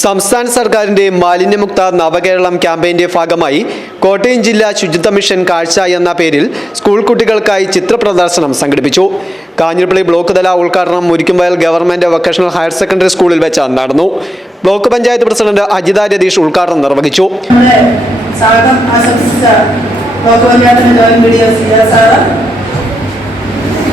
സംസ്ഥാന സർക്കാരിന്റെ മാലിന്യമുക്ത നവകേരളം ക്യാമ്പയിന്റെ ഭാഗമായി കോട്ടയം ജില്ലാ ശുചിത്വ മിഷൻ കാഴ്ച എന്ന പേരിൽ സ്കൂൾ കുട്ടികൾക്കായി ചിത്രപ്രദർശനം സംഘടിപ്പിച്ചു. കാഞ്ഞിരപ്പള്ളി ബ്ലോക്ക് തല ഉദ്ഘാടനം Murikkumvayal government vocational higher secondary സ്കൂളിൽ വെച്ച് നടന്നു. ബ്ലോക്ക് പഞ്ചായത്ത് പ്രസിഡന്റ് അജിത രതീഷ് ഉദ്ഘാടനം നിർവഹിച്ചു.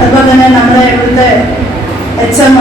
അതുപോലെ തന്നെ നമ്മുടെ ഇവിടുത്തെ എച്ച് എം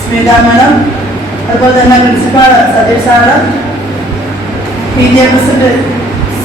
സ്മിത മാഡം അതുപോലെ തന്നെ principal Satheesh sir P T A president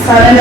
Sanal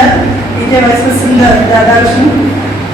P T A vice president Radhakrishnan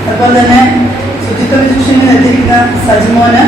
അതുപോലെ തന്നെ ശുചിത്വ വിശിഷ്ടനിൽ എത്തിയിരിക്കുന്ന സജിമോന്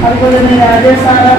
അതുപോലെ തന്നെ രാജേഷ് സാറ്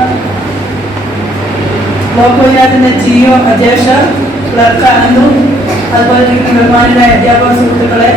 ബ്ലോക്ക് പഞ്ചായത്തിന്റെ ജിഒ അജേഷ് ക്ലർക്ക് അനന്തു അതുപോലെ ബഹുമാനിയുടെ അധ്യാപക സുഹൃത്തുക്കളെ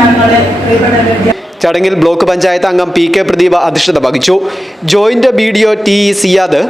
അംഗങ്ങളെ പ്രിയപ്പെട്ട വിദ്യാർത്ഥി ചടങ്ങിൽ ബ്ലോക്ക് പഞ്ചായത്ത് അംഗം പി കെ പ്രദീപ് അധ്യക്ഷത വഹിച്ചു. Joint B D O T E Siyad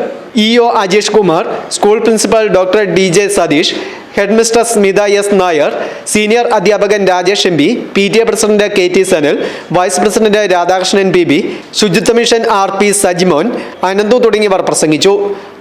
E O Ajesh Kumar school principal doctor D J Satheesh head mister Smitha S Nair senior അധ്യാപകൻ Rajesh M P P T A president K T Sanal vice president Radhakrishnan P B ശുചിത്വ mission R P Sajimon Ananthu തുടങ്ങിയവർ പ്രസംഗിച്ചു.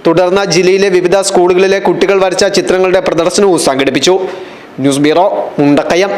തുടർന്ന് ജില്ലയിലെ വിവിധ സ്കൂളുകളിലെ കുട്ടികൾ വരച്ച ചിത്രങ്ങളുടെ പ്രദർശനവും സംഘടിപ്പിച്ചു. News bureau Mundakayam.